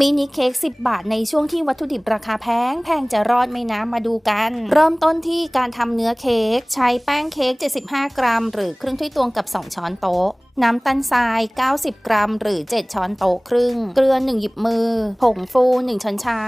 มินิเค้ก10 บาทในช่วงที่วัตถุดิบราคาแพงแพงจะรอดไหมนะมาดูกัน เริ่มต้นที่การทำเนื้อเค้กใช้แป้งเค้ก75 กรัม หรือครึ่งถ้วยตวงกับ 2 ช้อนโต๊ะ น้ำตาลทราย 90 กรัม หรือ 7 ช้อนโต๊ะครึ่ง เกลือ 1 หยิบมือ ผงฟู 1 ช้อนชา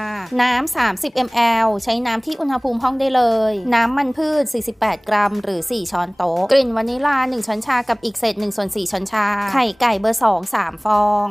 น้ำ 30 ml ใช้น้ำที่อุณหภูมิห้องได้เลย น้ำมันพืช 48 กรัม หรือ 4 ช้อนโต๊ะ กลิ่นวานิลลา1 ช้อนชา กับอีกเศษ1ส่วน4ช้อนชา ไข่ไก่เบอร์ 2 3 ฟอง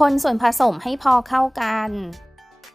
คนส่วนผสมให้พอเข้ากัน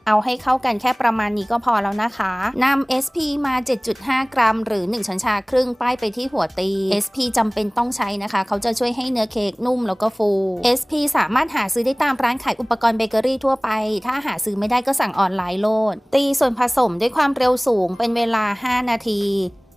เอาให้เข้ากันแค่ประมาณนี้ก็พอแล้วนะคะนำ SP มา 7.5 กรัม หรือ 1ช้อนชาครึ่งป้ายไปที่หัวตี SP จำเป็นต้องใช้นะคะ เขาจะช่วยให้เนื้อเค้กนุ่มแล้วก็ฟู SP สามารถหาซื้อได้ตามร้านขายอุปกรณ์เบเกอรี่ทั่วไป ถ้าหาซื้อไม่ได้ก็สั่งออนไลน์โลด ตีส่วนผสมด้วยความเร็วสูงเป็นเวลา 5 นาที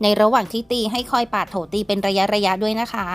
ในระหว่างที่ตีให้คอยปาดโถตีเป็นระยะระยะด้วยนะคะ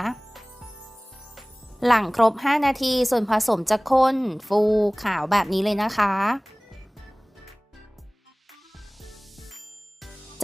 หลังครบ 5 นาทีส่วนผสมจะข้น ฟูขาวแบบนี้เลยนะคะ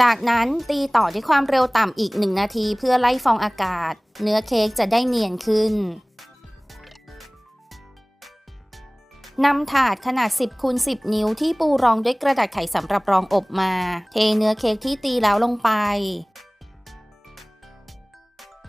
จากนั้นตีต่อด้วยความเร็วต่ำอีก 1 นาทีเพื่อไล่ฟองอากาศ เนื้อเค้กจะได้เนียนขึ้นนำถาดขนาด 10คูณ10 นิ้วที่ปูรองด้วยกระดาษไขสำหรับรองอบมา เทเนื้อเค้กที่ตีแล้วลงไป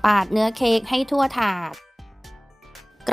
ปาดเนื้อเค้กให้ทั่วถาด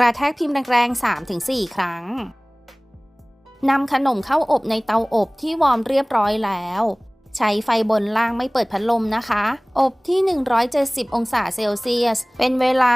กระแทกพิมพ์แรงๆ 3-4 ครั้งนำขนมเข้าอบในเตาอบที่วอร์มเรียบร้อยแล้ว ใช้ไฟบนล่างไม่เปิดพัดลมนะคะ อบที่ 170 องศาเซลเซียส เป็นเวลา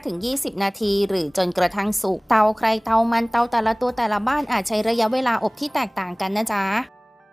15-20 นาที หรือจนกระทั่งสุก เตาใครเตามันเตาแต่ละตัวแต่ละบ้านอาจใช้ระยะเวลาอบที่แตกต่างกันนะจ๊ะ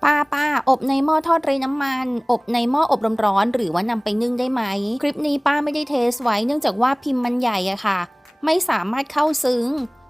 ป้าป้าอบในหม้อทอดไร้น้ำมัน อบในหม้ออบลมร้อน หรือว่านำไปนึ่งได้ไหม คลิปนี้ป้าไม่ได้เทสไว้เนื่องจากว่าพิมพ์มันใหญ่อะค่ะ ไม่สามารถเข้าซึ้ง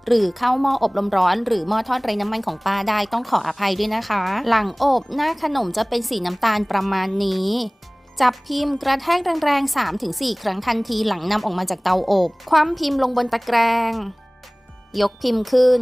หรือเข้าหม้ออบลมร้อน หรือหม้อทอดไร้น้ำมันของป้าได้ต้องขออภัยด้วยนะคะ หลังอบหน้าขนมจะเป็นสีน้ำตาลประมาณนี้ จับพิมพ์กระแทกแรงๆ 3-4 ครั้งทันทีหลังนำออกมาจากเตาอบ คว่ำพิมพ์ลงบนตะแกรงยกพิมพ์ขึ้น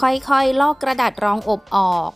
ค่อยๆ ลอกกระดาษรองอบออก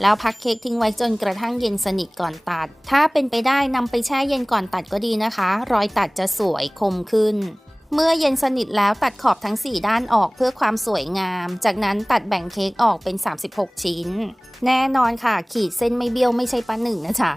แล้วพักเค้กทิ้งไว้จนกระทั่งเย็นสนิทก่อนตัด ถ้าเป็นไปได้นำไปแช่เย็นก่อนตัดก็ดีนะคะ รอยตัดจะสวยคมขึ้น เมื่อเย็นสนิทแล้วตัดขอบทั้ง 4 ด้านออกเพื่อความสวยงาม จากนั้นตัดแบ่งเค้กออกเป็น 36 ชิ้น แน่นอนค่ะ ขีดเส้นไม่เบี้ยวไม่ใช่ปลาหนึ่งนะจ๊ะ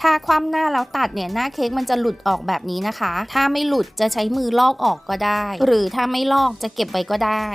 ถ้าคว่ำหน้าแล้วตัดเนี่ยหน้าเค้กมันจะหลุดออกแบบนี้นะคะ ถ้าไม่หลุดจะใช้มือลอกออกก็ได้ หรือถ้าไม่ลอกจะเก็บไว้ก็ได้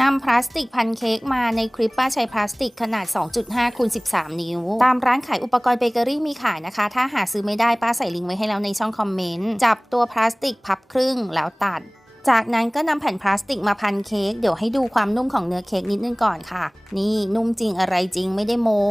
นำพลาสติกพันเค้กมาในคลิปป้าใช้พลาสติกขนาด 2.5คูณ13 นิ้ว ตามร้านขายอุปกรณ์เบเกอรี่มีขายนะคะ ถ้าหาซื้อไม่ได้ป้าใส่ลิงก์ไว้ให้แล้วในช่องคอมเมนต์ จับตัวพลาสติกพับครึ่งแล้วตัด จากนั้นก็นำแผ่นพลาสติกมาพันเค้ก เดี๋ยวให้ดูความนุ่มของเนื้อเค้กนิดนึงก่อนค่ะ นี่นุ่มจริงอะไรจริงไม่ได้โม้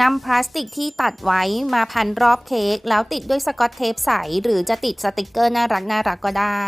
นำพลาสติกที่ตัดไว้มาพันรอบเค้กแล้วติดด้วยสกอตเทปใส หรือจะติดสติกเกอร์น่ารักน่ารักก็ได้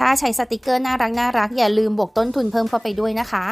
ถ้าใช้สติกเกอร์น่ารักน่ารักอย่าลืมบวกต้นทุนเพิ่มเข้าไปด้วยนะคะ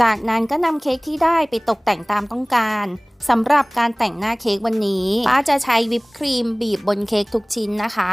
จากนั้นก็นำเค้กที่ได้ไปตกแต่งตามต้องการสำหรับการแต่งหน้าเค้กวันนี้ป้าจะใช้วิปครีมบีบบนเค้กทุกชิ้นนะคะ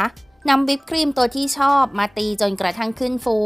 นำวิปครีมตัวที่ชอบมาตีจนกระทั่งขึ้นฟู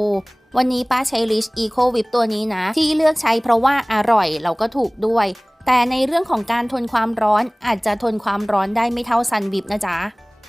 วันนี้ป้าใช้ Rich Eco Whip ตัวนี้นะ ที่เลือกใช้เพราะว่าอร่อยแล้วก็ถูกด้วย แต่ในเรื่องของการทนความร้อนอาจจะทนความร้อนได้ไม่เท่าซันวิปนะจ๊ะ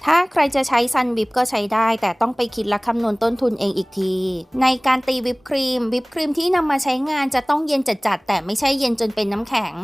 ถ้าใครจะใช้ซันวิปก็ใช้ได้ แต่ต้องไปคิดและคำนวณต้นทุนเองอีกที ในการตีวิปครีม วิปครีมที่นำมาใช้งานจะต้องเย็นจัดๆแต่ไม่ใช่เย็นจนเป็นน้ำแข็ง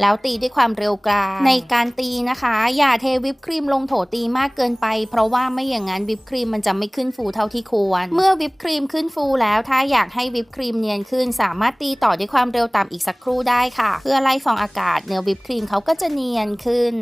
แล้วตีด้วยความเร็วกลาง ในการตีนะคะ อย่าเทวิปครีมลงโถตีมากเกินไป เพราะว่าไม่อย่างนั้นวิปครีมมันจะไม่ขึ้นฟูเท่าที่ควร เมื่อวิปครีมขึ้นฟูแล้วถ้าอยากให้วิปครีมเนียนขึ้น สามารถตีต่อด้วยความเร็วต่ำอีกสักครู่ได้ค่ะ เพื่อไล่ฟองอากาศเนื้อวิปครีมเขาก็จะเนียนขึ้น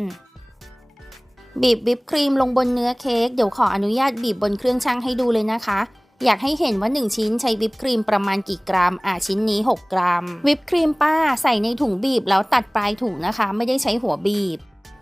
บีบวิปครีมลงบนเนื้อเค้กเดี๋ยวขออนุญาตบีบบนเครื่องชั่งให้ดูเลยนะคะ อยากให้เห็นว่า 1 ชิ้นใช้วิปครีมประมาณกี่กรัม อ่าชิ้นนี้ 6 กรัม วิปครีมป้าใส่ในถุงบีบแล้วตัดปลายถุงนะคะ ไม่ได้ใช้หัวบีบ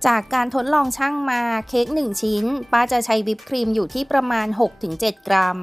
จากการทดลองชั่งมาเค้ก1 ชิ้น ป้าจะใช้วิปครีมอยู่ที่ประมาณ 6-7 กรัม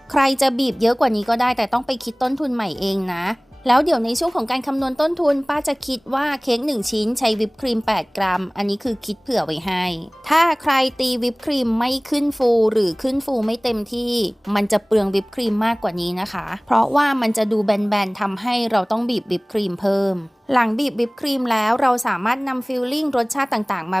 ใครจะบีบเยอะกว่านี้ก็ได้แต่ต้องไปคิดต้นทุนใหม่เองนะ แล้วเดี๋ยวในช่วงของการคำนวณต้นทุน ป้าจะคิดว่าเค้ก1 ชิ้นใช้วิปครีม 8 กรัม อันนี้คือคิดเผื่อไว้ให้ ถ้าใครตีวิปครีมไม่ขึ้นฟูหรือขึ้นฟูไม่เต็มที่ มันจะเปลืองวิปครีมมากกว่านี้นะคะ เพราะว่ามันจะดูแบนๆทำให้เราต้องบีบวิปครีมเพิ่มหลังบีบวิปครีมแล้วเราสามารถนำฟิลลิ่งรสชาติต่างๆ มา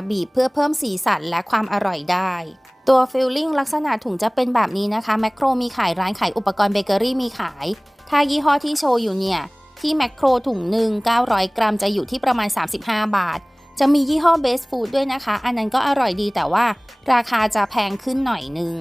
บีบเพื่อเพิ่มสีสันและความอร่อยได้ ตัวฟิลลิ่งลักษณะถุงจะเป็นแบบนี้นะคะแมคโครมีขายร้านขายอุปกรณ์เบเกอรี่มีขาย ถ้ายี่ห้อที่โชว์อยู่เนี่ย ที่แมคโครถุงหนึ่ง900 กรัมจะอยู่ที่ประมาณ 35 บาท จะมียี่ห้อเบสฟูดด้วยนะคะ อันนั้นก็อร่อยดีแต่ว่าราคาจะแพงขึ้นหน่อยนึง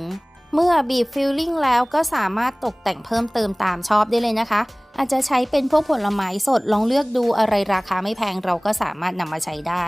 เมื่อบีบฟิลลิ่งแล้วก็สามารถตกแต่งเพิ่มเติมตามชอบได้เลยนะคะ อาจจะใช้เป็นพวกผลไม้สดลองเลือกดูอะไรราคาไม่แพงเราก็สามารถนำมาใช้ได้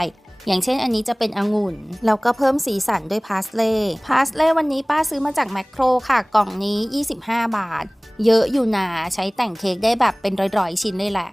อย่างเช่นอันนี้จะเป็นองุ่น แล้วก็เพิ่มสีสันด้วยพาสเล่พาสเล่วันนี้ป้าซื้อมาจากแมคโครค่ะ กล่องนี้ 25 บาท เยอะอยู่นะใช้แต่งเค้กได้แบบเป็นร้อยๆ ชิ้นเลยแหละ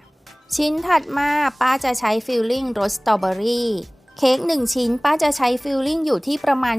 ชิ้นถัดมาป้าจะใช้ฟิลลิ่งรสสตรอเบอรี่เค้ก1 ชิ้นป้าจะใช้ฟิลลิ่งอยู่ที่ประมาณ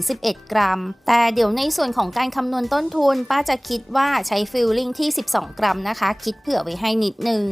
10-11 กรัม แต่เดี๋ยวในส่วนของการคำนวณต้นทุน ป้าจะคิดว่าใช้ฟิลลิ่งที่ 12 กรัมนะคะ คิดเผื่อไว้ให้นิดนึง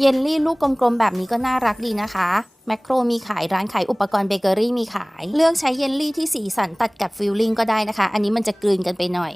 เยลลี่ลูกกลมๆ แบบนี้ก็น่ารักดีนะคะแมคโครมีขายร้านขายอุปกรณ์เบเกอรี่มีขาย เลือกใช้เยลลี่ที่สีสันตัดกับฟิลลิ่งก็ได้นะคะ อันนี้มันจะกลืนกันไปหน่อย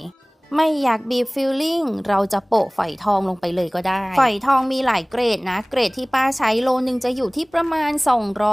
ไม่อยากบีบฟิลลิ่งเราจะโปะฝอยทองลงไปเลยก็ได้ ฝอยทองมีหลายเกรดนะ เกรดที่ป้าใช้โลนึงจะอยู่ที่ประมาณ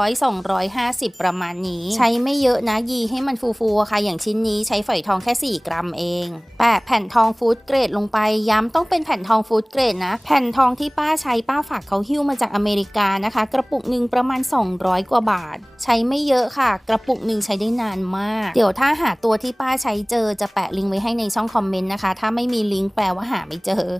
200 250 ประมาณนี้ ใช้ไม่เยอะนะยีให้มันฟูๆค่ะ อย่างชิ้นนี้ใช้ฝอยทองแค่ 4 กรัมเองแปะแผ่นทองฟูดเกรดลงไปย้ำต้องเป็นแผ่นทองฟูดเกรดนะ แผ่นทองที่ป้าใช้ป้าฝากเขาหิ้วมาจากอเมริกานะคะ กระปุกหนึ่งประมาณ 200 กว่าบาท ใช้ไม่เยอะค่ะ กระปุกหนึ่งใช้ได้นานมาก เดี๋ยวถ้าหาตัวที่ป้าใช้เจอจะแปะลิงก์ไว้ให้ในช่องคอมเมนต์นะคะ ถ้าไม่มีลิงก์แปลว่าหาไม่เจอ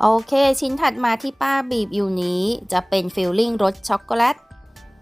โอเค ชิ้นถัดมาที่ป้าบีบอยู่นี้จะเป็นฟิลลิ่งรสช็อกโกแลต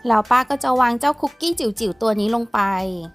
แล้วป้าก็จะวางเจ้าคุกกี้จิ๋วๆตัวนี้ลงไป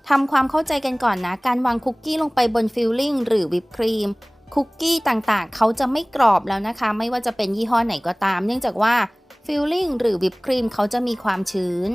ทำความเข้าใจกันก่อนนะ การวางคุกกี้ลงไปบนฟิลลิ่งหรือวิปครีมคุกกี้ต่างๆ เขาจะไม่กรอบแล้วนะคะ ไม่ว่าจะเป็นยี่ห้อไหนก็ตาม เนื่องจากว่าฟิลลิ่งหรือวิปครีมเขาจะมีความชื้น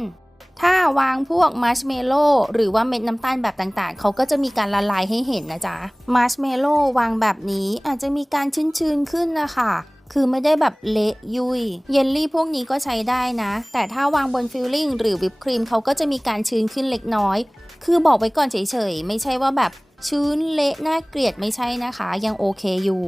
ถ้าวางพวกมัชเมลโล่หรือว่าเม็ดน้ำตาลแบบต่างๆ เขาก็จะมีการละลายให้เห็นนะจ๊ะมัชเมลโล่วางแบบนี้อาจจะมีการชื้นๆขึ้นนะคะคือไม่ได้แบบเละยุยเยลลี่พวกนี้ก็ใช้ได้นะ แต่ถ้าวางบนฟิลลิ่งหรือวิปครีมเขาก็จะมีการชื้นขึ้นเล็กน้อย คือบอกไว้ก่อนเฉยๆ ไม่ใช่ว่าแบบชื้นเละน่าเกลียดไม่ใช่นะคะ ยังโอเคอยู่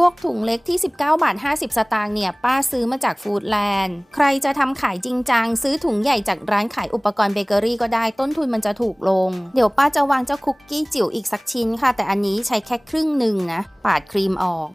พวกถุงเล็กที่ 19 บาท 50 สตางค์เนี่ย ป้าซื้อมาจากฟู้ดแลนด์ ใครจะทำขายจริงจัง ซื้อถุงใหญ่จากร้านขายอุปกรณ์เบเกอรี่ก็ได้ ต้นทุนมันจะถูกลง เดี๋ยวป้าจะวางเจ้าคุกกี้จิ๋วอีกสักชิ้นค่ะ แต่อันนี้ใช้แค่ครึ่งหนึ่งนะ ปาดครีมออก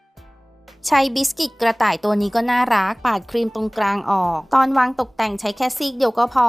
ใช้บิสกิตกระต่ายตัวนี้ก็น่ารัก ปาดครีมตรงกลางออก ตอนวางตกแต่งใช้แค่ซีกเดียวก็พอ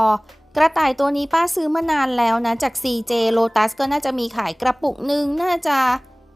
กระต่ายตัวนี้ป้าซื้อมานานแล้วนะ จาก CJ Lotus ก็น่าจะมีขายกระปุกหนึ่งน่าจะ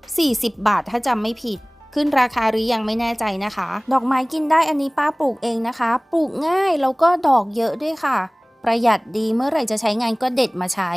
40 บาทถ้าจำไม่ผิด ขึ้นราคาหรือยังไม่แน่ใจนะคะ ดอกไม้กินได้อันนี้ป้าปลูกเองนะคะ ปลูกง่ายแล้วก็ดอกเยอะด้วยค่ะ ประหยัดดีเมื่อไหร่จะใช้งานก็เด็ดมาใช้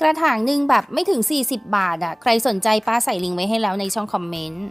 กระถางหนึ่งแบบไม่ถึง 40 บาทอะ่ะใครสนใจป้าใส่ลิงก์ไว้ให้แล้วในช่องคอมเมนต์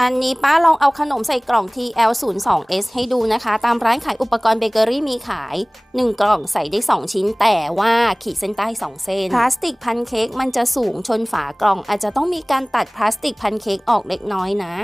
อันนี้ป้าลองเอาขนมใส่กล่อง TL02S ให้ดูนะคะ ตามร้านขายอุปกรณ์เบเกอรี่มีขาย 1 กล่องใส่ได้ 2 ชิ้น แต่ว่าขีดเส้นใต้ 2 เส้น พลาสติกพันเค้กมันจะสูงชนฝากล่อง อาจจะต้องมีการตัดพลาสติกพันเค้กออกเล็กน้อยนะ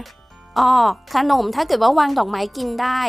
อ๋อขนมถ้าเกิดว่าวางดอกไม้กินได้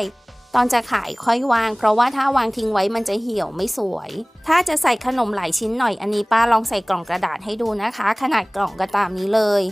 ตอนจะขายค่อยวาง เพราะว่าถ้าวางทิ้งไว้มันจะเหี่ยวไม่สวย ถ้าจะใส่ขนมหลายชิ้นหน่อยอันนี้ป้าลองใส่กล่องกระดาษให้ดูนะคะ ขนาดกล่องก็ตามนี้เลย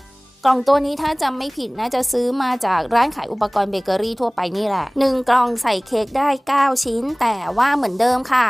กล่องตัวนี้ถ้าจำไม่ผิดน่าจะซื้อมาจากร้านขายอุปกรณ์เบเกอรี่ทั่วไปนี่แหละ 1 กล่องใส่เค้กได้ 9 ชิ้น แต่ว่าเหมือนเดิมค่ะ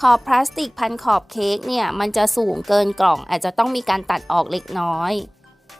ขอบพลาสติกพันขอบเค้กเนี่ยมันจะสูงเกินกล่องอาจจะต้องมีการตัดออกเล็กน้อย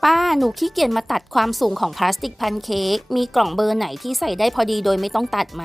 ป้าหนูขี้เกียจมาตัดความสูงของพลาสติกพันเค้กมีกล่องเบอร์ไหนที่ใส่ได้พอดีโดยไม่ต้องตัดไหม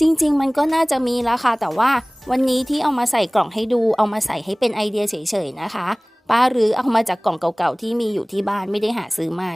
จริง ๆ มันก็น่าจะมีแล้วค่ะแต่ว่าวันนี้ที่เอามาใส่กล่องให้ดูเอามาใส่ให้เป็นไอเดียเฉยๆนะคะ ป้าหรือเอามาจากกล่องเก่าๆที่มีอยู่ที่บ้านไม่ได้หาซื้อใหม่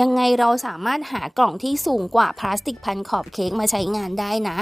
ยังไงเราสามารถหากล่องที่สูงกว่าพลาสติกพันขอบเค้กมาใช้งานได้นะ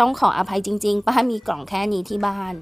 ต้องขออภัยจริง ๆ ป้ามีกล่องแค่นี้ที่บ้าน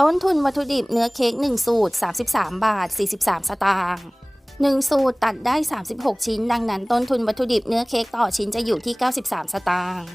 ต้นทุนวัตถุดิบเนื้อเค้ก1สูตร 33 บาท 43 สตางค์ 1 สูตรตัดได้ 36 ชิ้น ดังนั้นต้นทุนวัตถุดิบเนื้อเค้กต่อชิ้นจะอยู่ที่ 93 สตางค์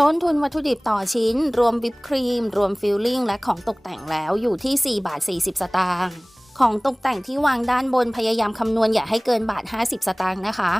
ต้นทุนวัตถุดิบต่อชิ้น รวมวิปครีม รวมฟิลลิ่งและของตกแต่งแล้วอยู่ที่ 4 บาท 40 สตางค์ของตกแต่งที่วางด้านบนพยายามคำนวณอย่าให้เกินบาท 50 สตางค์นะคะ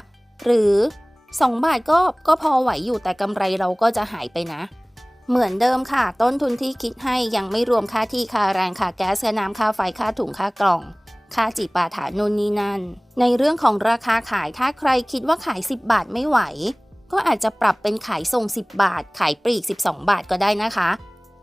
หรือ 2 บาทก็ก็พอไหวอยู่แต่กำไรเราก็จะหายไปนะ เหมือนเดิมค่ะ ต้นทุนที่คิดให้ยังไม่รวมค่าที่ค่าแรงค่าแก๊สค่าน้ำค่าไฟค่าถุงค่ากล่อง ค่าจิปาถานนนี่นั่น ในเรื่องของราคาขายถ้าใครคิดว่าขาย 10 บาทไม่ไหว ก็อาจจะปรับเป็นขายส่ง 10 บาท ขายปลีก 12 บาทก็ได้นะคะ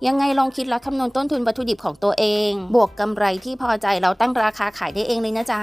ยังไงลองคิดและคำนวณต้นทุนวัตถุดิบของตัวเอง บวกกำไรที่พอใจเราตั้งราคาขายได้เองเลยนะจ๊ะ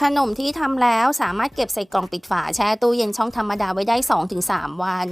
ขนมที่ทำแล้วสามารถเก็บใส่กล่องปิดฝาแช่ตู้เย็นช่องธรรมดาไว้ได้ 2-3 วัน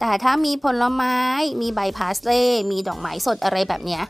แต่ถ้ามีผลไม้ มีใบพาสเล่ มีดอกไม้สดอะไรแบบนี้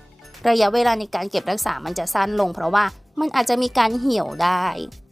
ระยะเวลาในการเก็บรักษามันจะสั้นลงเพราะว่า มันอาจจะมีการเหี่ยวได้